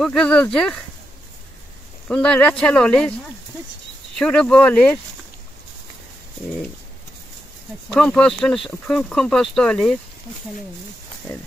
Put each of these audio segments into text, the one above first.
Bu kızılcık. Bundan reçel olur. Şurubu olur. Ee, kompostunu, kompostu olur.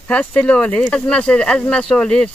Pestili olur. Ezmesi, ezmesi olur.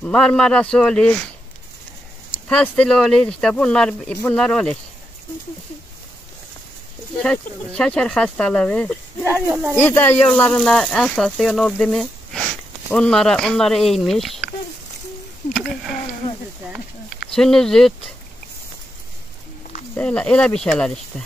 Marmarası olur. Pestili olur. işte bunlar bunlar olur. Şek- şeker hastalığı. İdrar yollarına enflasyon oldu mu? Onlara onları eğmiş. Sünni süt. Öyle, öyle bir şeyler işte.